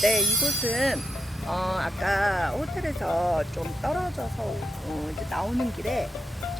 네, 이곳은 어, 아까 호텔에서 좀 떨어져서 어, 이제 나오는 길에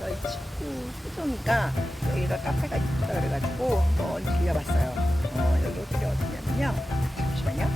저희 친구 수정이가 여기가 카페가 있다 그래가지고 한번 들려봤어요. 어, 여기 호텔이 어디냐면요. 잠시만요.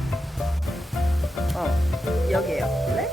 어, 여기에요. 블랙?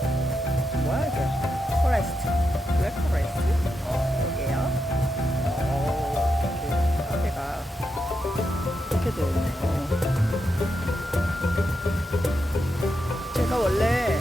뭐야 이게? 포레스트. 블랙 포레스트. 어, 여기에요. 원래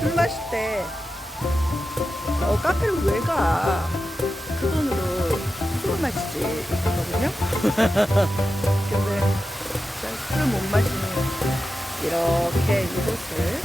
술 마실 때 어, 카페를 왜 가? 그 돈으로 술을 마시지 이거든요. 근데 전 술을 못 마시는 이렇게 이곳을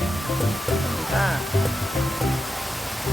우리가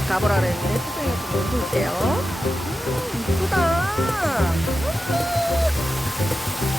가보라 그랬는데 놀고 있대요. 음, 이쁘다. 음,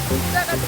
진짜 같아.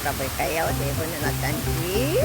들어가 볼까요? 네 분은 어떤지.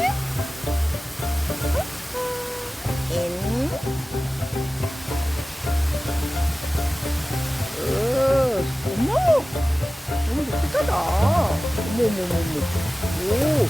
인 으, 어머 너무 좋겠다. 어머 어머 어머 어머. 오,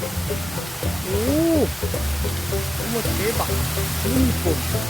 오. 어머 대박. 너무 이뻐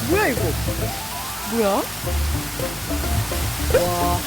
뭐야 이거? 뭐야? 와,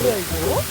뭐야 이거?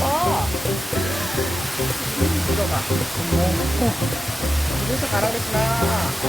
와, 음, 들어가. 어머, 이래서 가라 그랬구나. 어,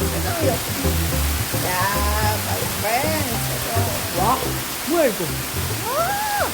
세상에. 야, friend. 세상. 와, 뭐야 이거? 와,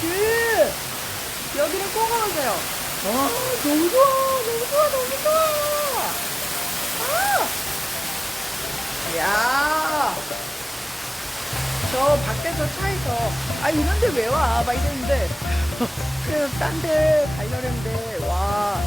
그. 여기는 꼭 와보세요. 와, 너무 좋아, 너무 좋아, 너무 좋아. 아, 야, 저 밖에서 차에서 아 이런데 왜 와? 막 이랬는데 그래서 딴 데 가려는데 와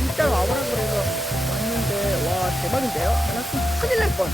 일단 와보라 그래서 왔는데 와 대박인데요? 안 왔으면 큰일 날 뻔.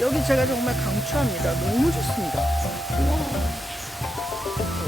여기 제가 정말 강추합니다. 너무 좋습니다.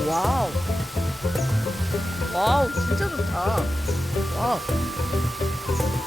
와우. 와우, 진짜 좋다. 와우.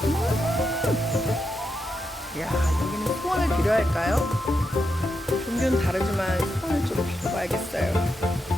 음. 야, 여기는 소원을 빌어야 할까요? 종교는 다르지만 소원을 좀 빌어봐야겠어요.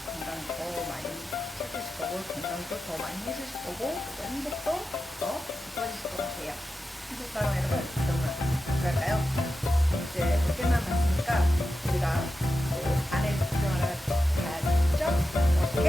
건강 더 많이 찾으실 거고 건강도 더 많이 해주실 거고 또 행복도 더 좋아지실 것 같아요. 사우나 여러분 그러면 그럴까요? 이제 몇개만 봤으니까 우리가 또 안에 구경하러 가죠? 어떻게?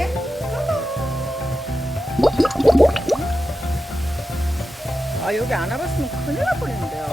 아 여기 안 와봤으면 큰일 날 뻔했는데요.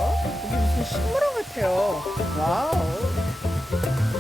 여기 무슨 식물원 같아요. 와우.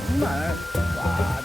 정말 와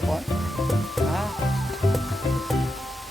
무조건. 아.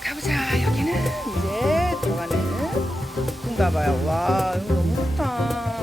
가보자. 여기는 이제 들어가는 군가봐요. 와, 이거 너무 좋다.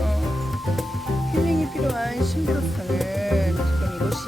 힐링이 필요한 신비로스는 지금 이곳이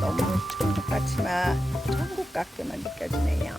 너무 천국 같지만 천국 같게만 느껴지네요.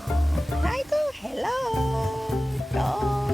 아이고, 헬로. 헬로.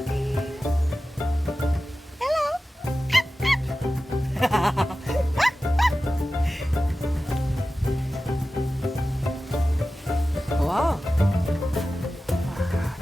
와, 와,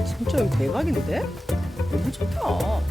진짜 여기 대박인데? 너무 좋다.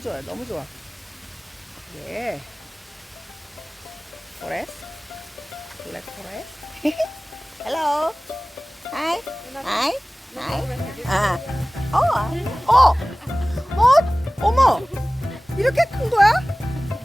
너무 좋아요, 너무 좋아. 예. 포레스? 블랙 포레스? 헬로! 하이! 하이! 하이! 아, 어, 어! 어! 어머! 이렇게 큰 거야?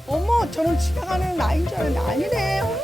어머, 저는 지나가는 아이인 줄 알았는데 아니네. 어머!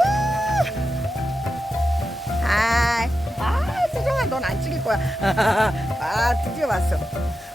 하이. 아, 수정아, 넌 안 찍을 거야. 아, 드디어 왔어.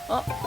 어?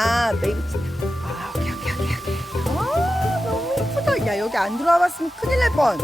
아, 네이비 찍. 아, 오케이, 오케이, 오케이, 오케이. 아, 너무 예쁘다. 야, 여기 안 들어와 봤으면 큰일 날 뻔.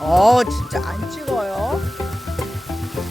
어, 진짜 안 찍어요.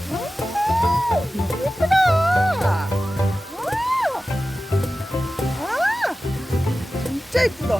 음, 너무 예쁘다. 아, 아, 진짜 예쁘다.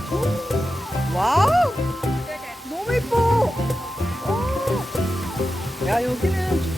와우. 너무 예뻐. 어. 야 여기는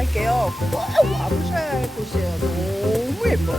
쫙 나갈게요. 꼭 와보셔야 할 곳이에요. 너무 예뻐.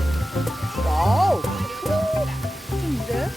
와우. 좋은데?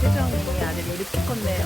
세정이 아들이 이렇게 컸네요.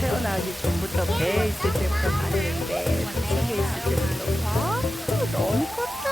태어나기 전부터 배에 있을 때부터 반했는데, 속에 있을 때부터. 와, 너무 컸다.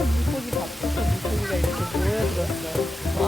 물고기 바쁘서 물고기가 이렇게 모여들었어. 어?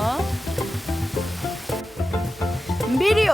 미리오!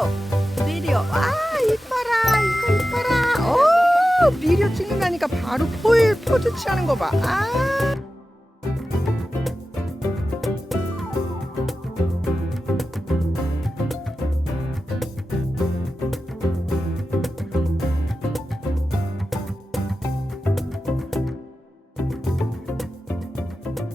미리오. 와, 이뻐라. 이거 이뻐라. 오, 미리오 찍는다니까 바로 포일 포즈 취하는 거 봐. 아.